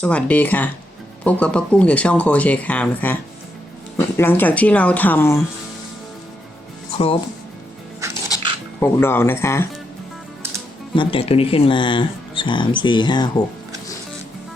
สวัสดีค่ะ พบกับป้ากุ้งจากช่องโคเชคาวนะคะ หลังจากที่เราทำครบหกดอกนะคะ นับจากตัวนี้ขึ้นมาสามสี่ห้าหก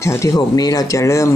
แถวที่หกนี้เราจะเริ่ม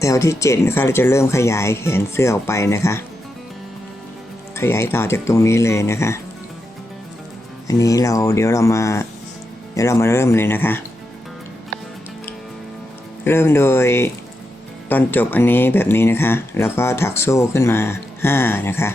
แถวที่เจ็ดนะคะ เราจะเริ่มขยายแขนเสื้อออกไปนะคะ ขยายต่อจากตรงนี้เลยนะคะ อันนี้เราเดี๋ยวเรามา เดี๋ยวเรามาเริ่มเลยนะคะ เริ่มโดยตอนจบอันนี้แบบนี้นะคะ แล้วก็ถักโซ่ขึ้นมา 5 นะคะ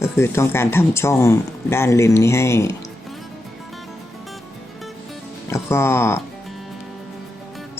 ก็คือต้องการทำช่องด้านริมนี้ให้ แล้วก็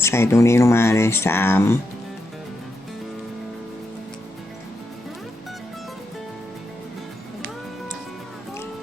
ใส่ตรงนี้ลงมาเลย3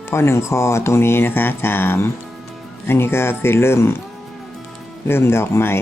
พอหนึ่งคอตรงนี้นะคะสามอันนี้ก็คือเริ่ม เริ่มดอกใหม่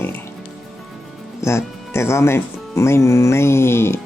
แล้วแต่ก็ไม่ไม่ไม่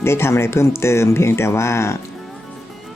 ได้ทำอะไรเพิ่มเติมเพียงแต่ว่า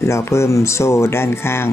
เราเพิ่มโซ่ด้านข้าง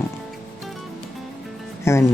ให้มัน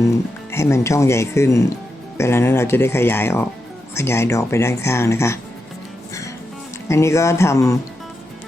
ให้มันช่องใหญ่ขึ้น เวลานั้นเราจะได้ขยายออกขยายดอกไปด้านข้างนะคะ อันนี้ก็ท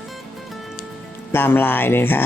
ำตามลายเลยนะคะ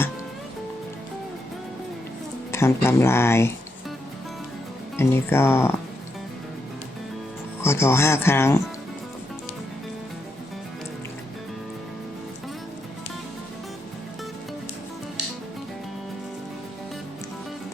ทำตามลาย อันนี้ก็ อต่อห้าครั้ง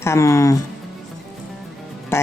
ทำไป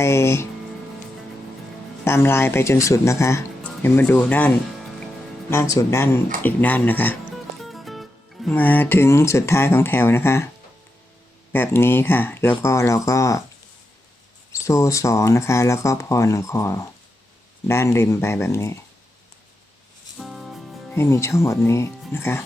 ตามลายไปจนสุดนะคะ เดี๋ยวมาดูด้าน ด้านสุดด้านอีกด้านนะคะ มาถึงสุดท้ายของแถวนะคะ แบบนี้ค่ะ แล้วก็เราก็โซ่สองนะคะ แล้วก็พอหนึ่งคอ ด้านริมไปแบบนี้ ให้มีช่องแบบนี้นะคะ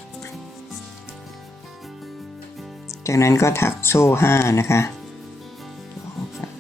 จากนั้นก็ถักโซ่ห้านะคะสองสาม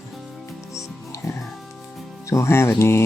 สี่ห้าโซ่ห้าแบบนี้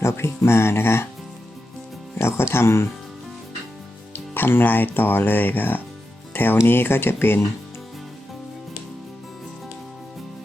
เราพลิกมานะคะ เราก็ทำทำลายต่อเลยก็แถวนี้ก็จะเป็น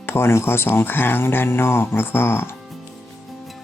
พอหนึ่งข้อสองครั้งด้านนอกแล้วก็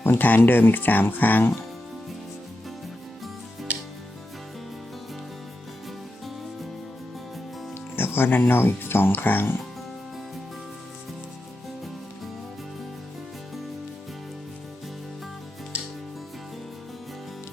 บนฐานเดิมอีกสามครั้ง แล้วก็ด้านนอกอีกสองครั้ง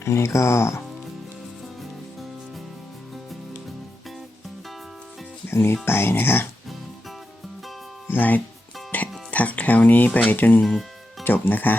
อันนี้ก็แบบนี้ไปนะคะลายถักแถวนี้ไปจนจบนะคะ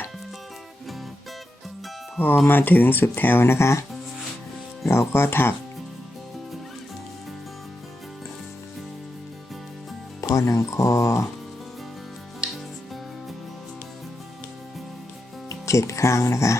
พอมาถึงสุดแถวนะคะ เราก็ถัก พอหนังคอเจ็ดครั้งนะคะ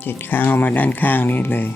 เจ็ดครั้งเอามาด้านข้างนี้เลย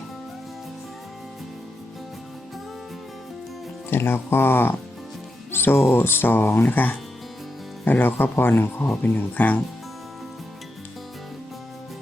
แล้วก็โซ่สองนะคะ แล้วเราก็พอหนึ่งคอเป็นหนึ่งครั้ง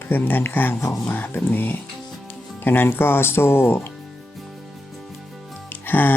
เพิ่มด้านข้างเข้ามาแบบนี้จากนั้นก็โซ่ห้า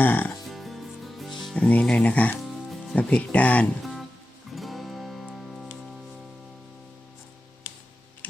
แบบนี้เลยนะคะ แล้วพลิกด้าน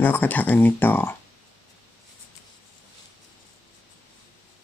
แล้วก็ถักอันนี้ต่อ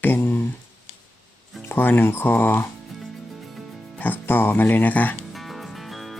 เป็นพอหนึ่งคอ ถักต่อมาเลยนะคะ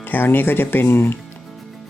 แถวนี้ก็จะเป็น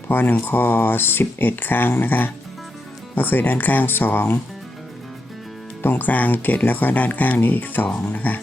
พอหนึ่งคอ 11 ครั้งนะคะ ก็คือด้านข้าง 2 ตรงกลาง 7 แล้วก็ด้านข้างนี้อีก 2 นะคะ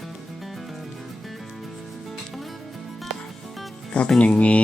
ก็เป็นอย่างนี้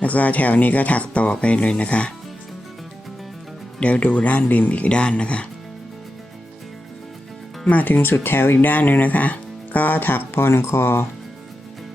แล้วก็แถวนี้ก็ถักต่อไปเลยนะคะ เดี๋ยวดูด้านริมอีกด้านนะคะ มาถึงสุดแถวอีกด้านหนึ่งนะคะ ก็ถักพอหนึ่งคอ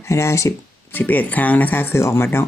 ให้ได้สิบสิบเอ็ดครั้งนะคะ คือออกมาด้าน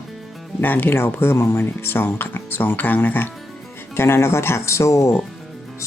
ด้านที่เราเพิ่มออกมาเนี่ยสองสองครั้งนะคะ จากนั้นเราก็ถักโซ่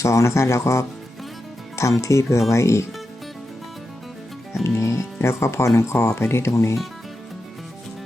สองนะคะแล้วก็ทำที่เผื่อไว้อีกแบบนี้แล้วก็พอนคอไปที่ตรงนี้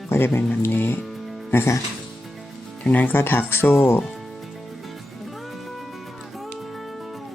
ก็จะเป็นแบบนี้นะคะจากนั้นก็ถักโซ่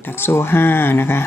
ถักโซ่ห้านะคะ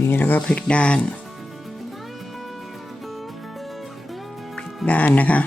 นี่แล้วก็พลิกด้าน ด้านนะคะ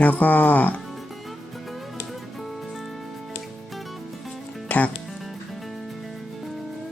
แล้วก็ ถัก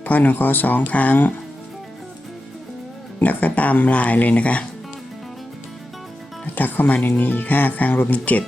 พอหนึ่งคอสองครั้ง แล้วก็ตามลายเลยนะคะแล้วถักเข้ามาในนี้อีกห้าครั้งรวมเป็นเจ็ด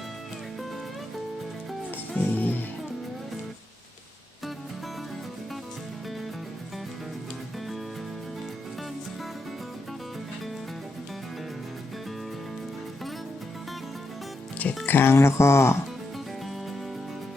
7 ครั้งแล้วก็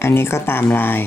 อันนี้ก็ตามลาย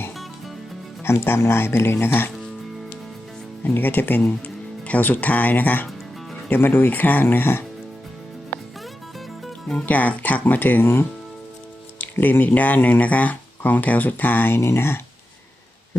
ทำตามลายไปเลยนะคะ อันนี้ก็จะเป็นแถวสุดท้ายนะคะ เดี๋ยวมาดูอีกครั้งนะคะหลังจากถักมาถึงริมอีกด้านหนึ่งนะคะ ของแถวสุดท้ายนี่นะคะ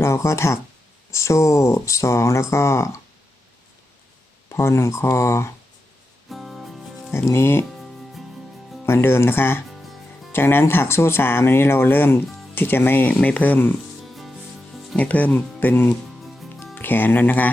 เราก็ถักโซ่สองแล้วก็ พอหนึ่งคอ แบบนี้เหมือนเดิมนะคะ จากนั้นถักโซ่สามอันนี้เราเริ่มที่จะไม่ไม่เพิ่ม ไม่เพิ่มเป็นแขนแล้วนะคะ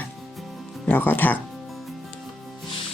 เราก็ถัก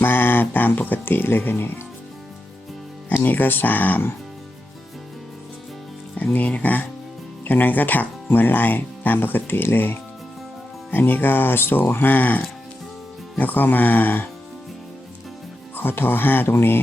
มาตามปกติเลยค่ะเนี่ยอันนี้ก็สามแบบนี้นะคะจากนั้นก็ถักเหมือนลายตามปกติเลย อันนี้ก็โซ่ห้าแล้วก็มาคอทอห้าตรงนี้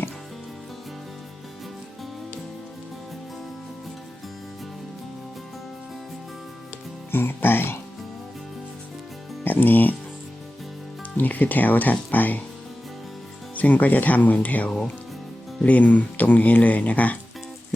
คือแถวถัดไป ซึ่งก็จะทำเหมือนแถวริมตรงนี้เลยนะคะ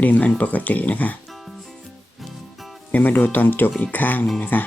ริมอันปกตินะคะ เดี๋ยวมาดูตอนจบอีกข้างหนึ่งนะคะ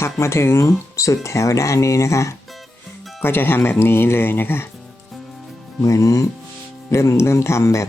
ถักมาถึงสุดแถวด้านนี้นะคะ ก็จะทำแบบนี้เลยนะคะ เหมือนเริ่มเริ่มทำแบบ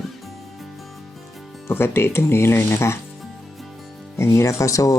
ปกติตรงนี้เลยนะคะ อย่างนี้แล้วก็โซ่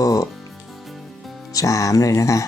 สามเลยนะคะ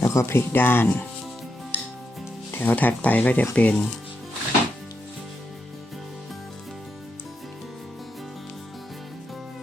แล้วก็พลิกด้าน แถวถัดไปก็จะเป็น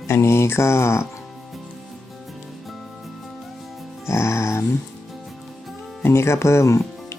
อันนี้ก็สามอันนี้ก็เพิ่ม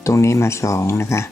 ตรงนี้มาสองนะคะ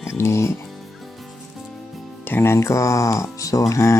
แบบนี้ จากนั้นก็โซ่ห้า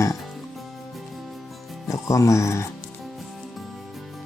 แล้วก็มา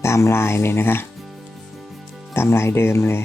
ตามลายเลยนะคะ ตามลายเดิมเลย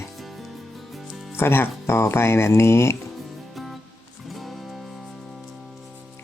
ก็ถักต่อไปแบบนี้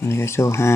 นนี้ก็โซ่ห้า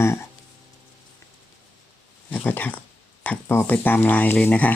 แล้วก็ถักถักต่อไปตามลายเลยนะคะ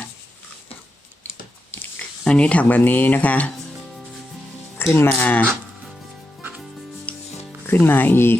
อันนี้ถักแบบนี้นะคะ ขึ้นมา ขึ้นมาอีก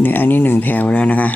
เนี่ยอันนี้หนึ่งแถวแล้วนะคะ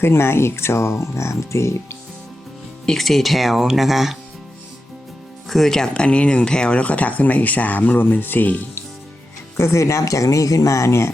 ขึ้นมาอีกสองสามสี่อีกสี่แถวนะคะ คือจากอันนี้หนึ่งแถวแล้วก็ถักขึ้นมาอีกสามรวมเป็นสี่ก็คือนับจากนี้ขึ้นมาเนี่ย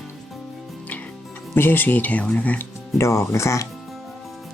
ไม่ใช่สี่แถวนะคะ ดอกนะคะ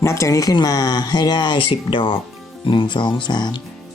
นับจากนี้ขึ้นมาให้ได้สิบดอกหนึ่งสองสาม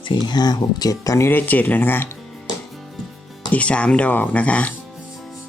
สี่ห้าหกเจ็ดตอนนี้ได้เจ็ดแล้วนะคะ อีกสามดอกนะคะ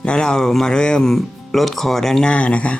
แล้วเรามาเริ่มลดคอด้านหน้านะคะ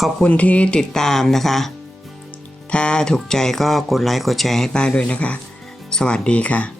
ขอบคุณที่ติดตามนะคะ ถ้าถูกใจก็กดไลค์กดแชร์ให้ป้าด้วยนะคะ สวัสดีค่ะ